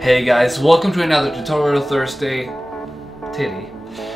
Hey guys, welcome to another Tutorial Thursday TT.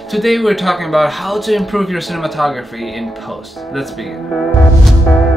Today we're talking about how to improve your cinematography in post. Let's begin.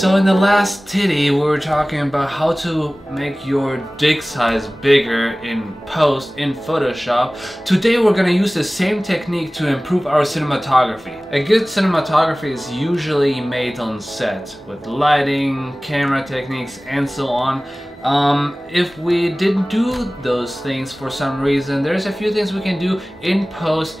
So in the last TT we were talking about how to make your dick size bigger in post in Photoshop. Today we're gonna use the same technique to improve our cinematography. A good cinematography is usually made on set with lighting, camera techniques and so on. Um, if we didn't do those things for some reason, there's a few things we can do in post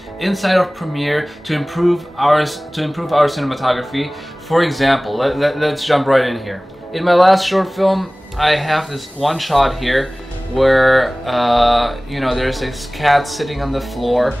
inside of Premiere to improve ours to improve our cinematography. For example, let, let, let's jump right in here. In my last short film, I have this one shot here where uh, you know there's this cat sitting on the floor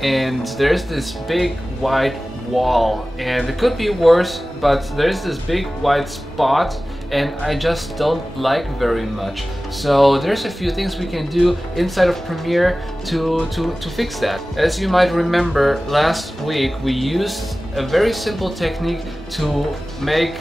and there's this big white wall and it could be worse but there's this big white spot and I just don't like very much. So there's a few things we can do inside of Premiere to, to, to fix that. As you might remember, last week we used a very simple technique to make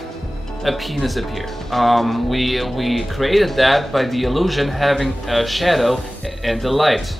a penis appear. Um, we, we created that by the illusion having a shadow and the light.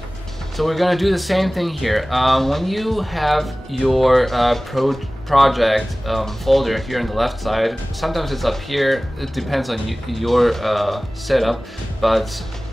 So we're gonna do the same thing here. Um, when you have your uh, pro project um, folder here on the left side, sometimes it's up here, it depends on your uh, setup, but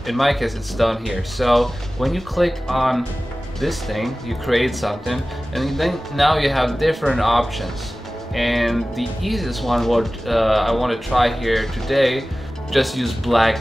in my case it's down here. So when you click on this thing, you create something, and then now you have different options. And the easiest one what uh, I want to try here today, just use black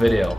video.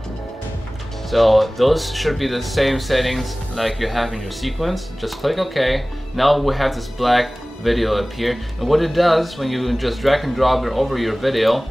So those should be the same settings like you have in your sequence. Just click OK. Now we have this black video appear. And what it does when you just drag and drop it over your video,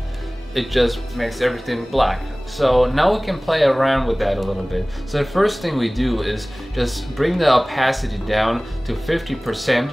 it just makes everything black. So now we can play around with that a little bit. So the first thing we do is just bring the opacity down to 50%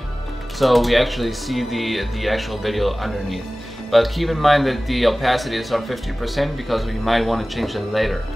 so we actually see the, the actual video underneath. But keep in mind that the opacity is on 50% because we might want to change it later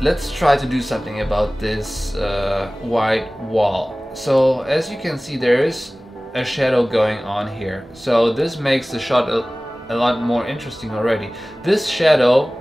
let's try to do something about this uh, white wall. So as you can see there is a shadow going on here. So this makes the shot a, a lot more interesting already. This shadow,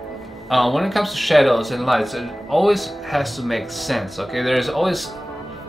uh, when it comes to shadows and lights, it always has to make sense, okay? There's always,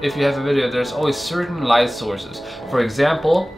if you have a video, there's always certain light sources. For example,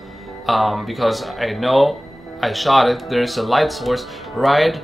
um, because I know I shot it, there's a light source right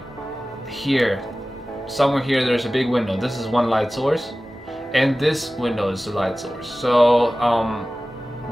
here somewhere here there's a big window. This is one light source and this window is the light source. So um,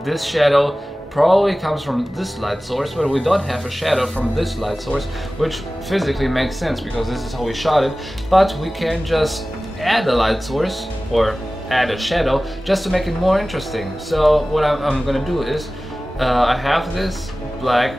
this shadow probably comes from this light source, but we don't have a shadow from this light source, which physically makes sense because this is how we shot it. But we can just add a light source or add a shadow just to make it more interesting. So what I'm, I'm gonna do is uh, I have this black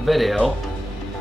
video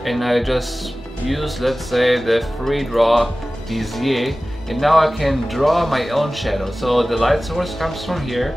and I just use let's say the free draw Bezier and now I can draw my own shadow. So the light source comes from here.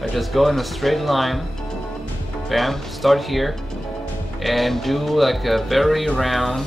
I just go in a straight line, bam, start here and do like a very round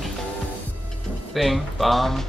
thing, bam,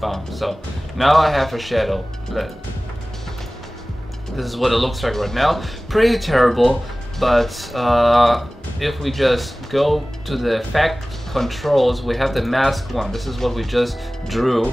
bam. So now I have a shadow. This is what it looks like right now. Pretty terrible, but uh, if we just go to the effect controls, we have the mask one. This is what we just drew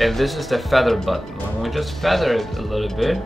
and this is the feather button. When we just feather it a little bit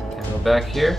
and go back here,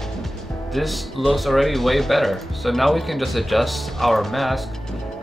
this looks already way better. So now we can just adjust our mask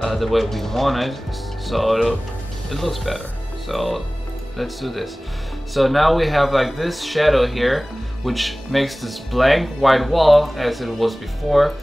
uh, the way we want it so it looks better. So let's do this. So now we have like this shadow here which makes this blank white wall as it was before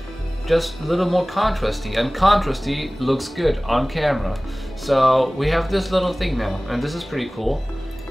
just a little more contrasty and contrasty looks good on camera. So we have this little thing now, and this is pretty cool.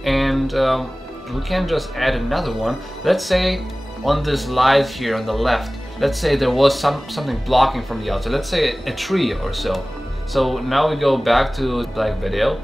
And um, we can just add another one. Let's say on this light here on the left, let's say there was some something blocking from the outside. Let's say a, tree or so. So now we go back to black video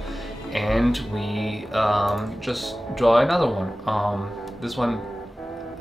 and we um, just draw another one. Um, this one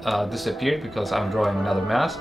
uh, disappeared because I'm drawing another mask.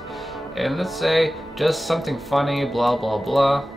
And let's say just something funny, blah blah blah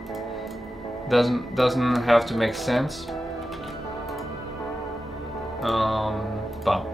doesn't doesn't have to make sense. Um, but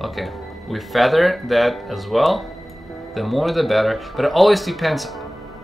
okay, we feather that as well. The more the better, but it always depends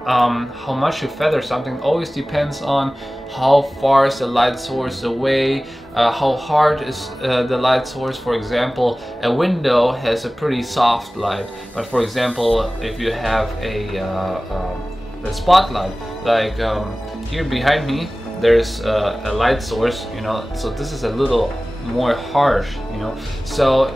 um, how much you feather something always depends on how far is the light source away, uh, how hard is uh, the light source. For example, a window has a pretty soft light, but for example, if you have a, uh, a spotlight, like um, here behind me, there's a, a light source, you know, so this is a little more harsh, you know. So it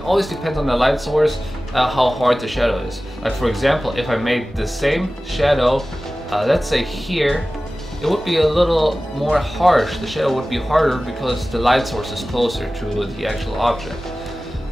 always depends on the light source, uh, how hard the shadow is. Like for example, if I made the same shadow, uh, let's say here, it would be a little more harsh. The shadow would be harder because the light source is closer to the actual object.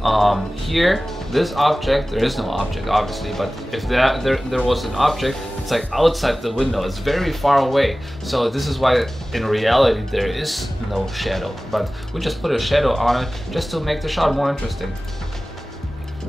Um, here, this object, there is no object obviously, but if that, there, there was an object, it's like outside the window, it's very far away. So this is why in reality there is no shadow, but we just put a shadow on it just to make the shot more interesting.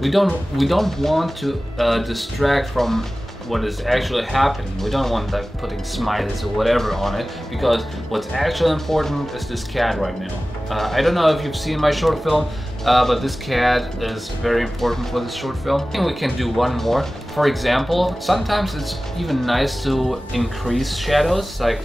We don't, we don't want to uh, distract from what is actually happening. We don't want like putting smileys or whatever on it because what's actually important is this cat right now. Uh, I don't know if you've seen my short film, uh, but this cat is very important for this short film. I think we can do one more. For example, sometimes it's even nice to increase shadows, like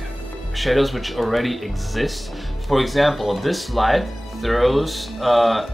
shadows which already exist. For example, this light throws uh,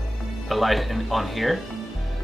a light in, on here.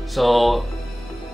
So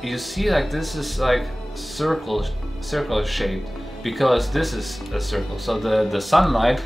you see like this is like circle circle shaped because this is a circle so the the sunlight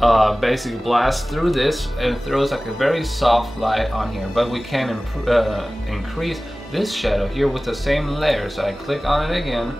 uh, basically blasts through this and throws like a very soft light on here but we can uh, increase this shadow here with the same layer. So I click on it again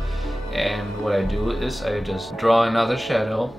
and what I do is I just draw another shadow.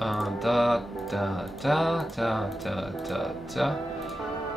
Uh, da, da, da, da, da, da, da.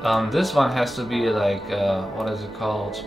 Um, this one has to be like uh, what is it called?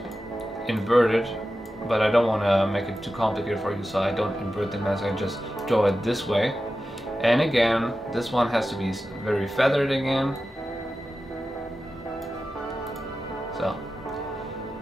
Inverted but I don't want to make it too complicated for you so I don't invert the mask I just draw it this way. And again this one has to be very feathered again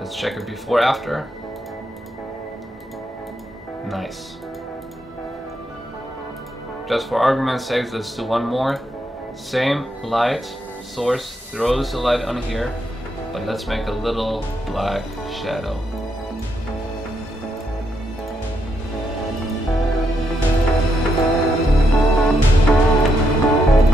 let's check it before after. Nice. Just for argument's sake let's do one more. Same light source throws the light on here but let's make a little black shadow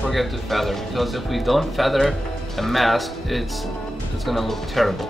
forget to feather because if we don't feather a mask, it's it's gonna look terrible.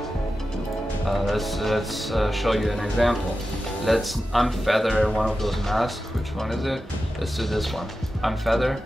Uh, let's let's uh, show you an example. Let's unfeather one of those masks. Which one is it? Let's do this one. Unfeather.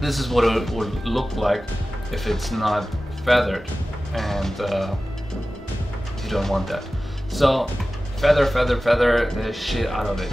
This is what it would look like if it's not feathered, and uh, you don't want that. So feather, feather, feather the shit out of it.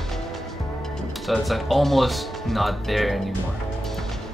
So it's like almost not there anymore.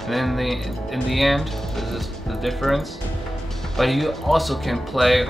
And then the in the end, this is the difference. But you also can play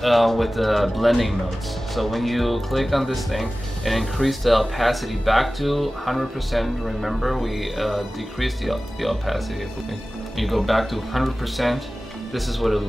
uh, with the blending modes. So when you click on this thing and increase the opacity back to 100%, remember we uh, decrease the, the opacity. If you go back to 100%, this is what it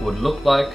would look like.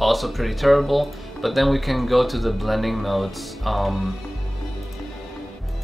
Also pretty terrible. But then we can go to the blending modes. Um,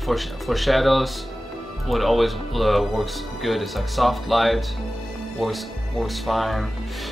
for, for shadows, what always uh, works good is like soft light, works works fine.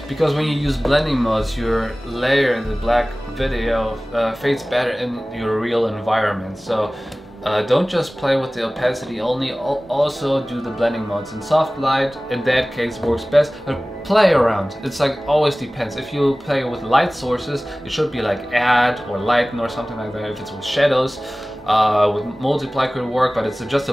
Because when you use blending modes, your layer in the black video uh, fades better in your real environment. So uh, don't just play with the opacity only, also do the blending modes. And soft light, in that case, works best. But play around. It's like always depends. If you play with light sources, it should be like add or lighten or something like that. If it's with shadows, uh, with multiply could work, but it's just a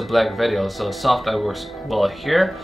black video, so soft light works well here.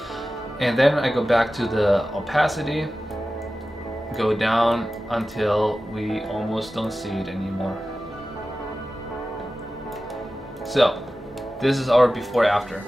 And then I go back to the opacity, go down until we almost don't see it anymore. So, this is our before after.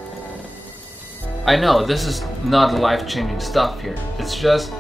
I know this is not life-changing stuff here. It's just,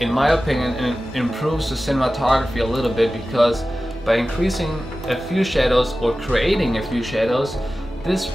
in my opinion, it improves the cinematography a little bit because by increasing a few shadows or creating a few shadows, this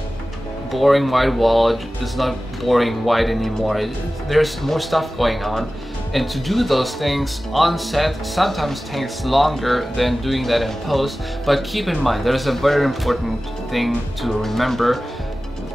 boring white wall is not boring white anymore. There's more stuff going on. And to do those things on set sometimes takes longer than doing that in post. But keep in mind, there's a very important thing to remember.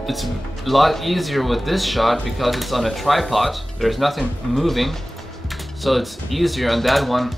It's a lot easier with this shot because it's on a tripod. There's nothing moving. So it's easier on that one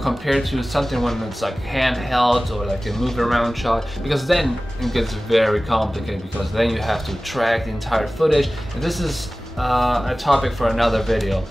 compared to something when it's like handheld or like a move around shot because then it gets very complicated because then you have to track the entire footage. And this is uh, a topic for another video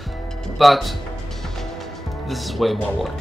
but this is way more work.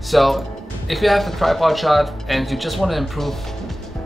So if you have a tripod shot and you just want to improve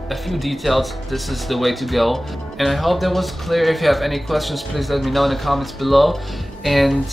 a few details this is the way to go. And I hope that was clear. If you have any questions please let me know in the comments below. And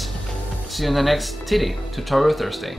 see you in the next TD tutorial Thursday